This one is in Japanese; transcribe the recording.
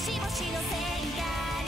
星々の線が